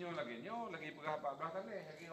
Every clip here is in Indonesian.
Nyo lagi, nyo lagi lagi.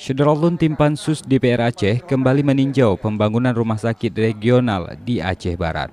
Syederalun Tim Pansus DPR Aceh kembali meninjau pembangunan rumah sakit regional di Aceh Barat.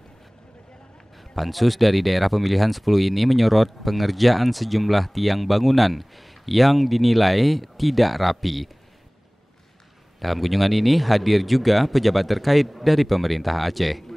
Pansus dari daerah pemilihan 10 ini menyorot pengerjaan sejumlah tiang bangunan yang dinilai tidak rapi. Dalam kunjungan ini hadir juga pejabat terkait dari pemerintah Aceh.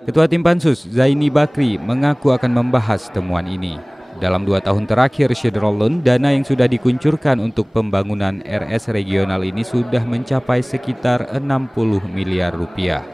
Ketua Tim Pansus Zaini Bakri mengaku akan membahas temuan ini. Dalam dua tahun terakhir Syederalun, dana yang sudah dikuncurkan untuk pembangunan RS regional ini sudah mencapai sekitar 60 miliar rupiah.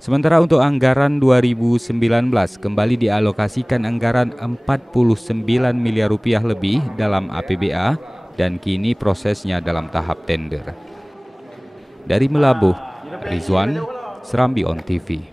Sementara untuk anggaran 2019 kembali dialokasikan anggaran 49 miliar rupiah lebih dalam APBA dan kini prosesnya dalam tahap tender. Dari Melabuh, Rizwan, Serambi On TV.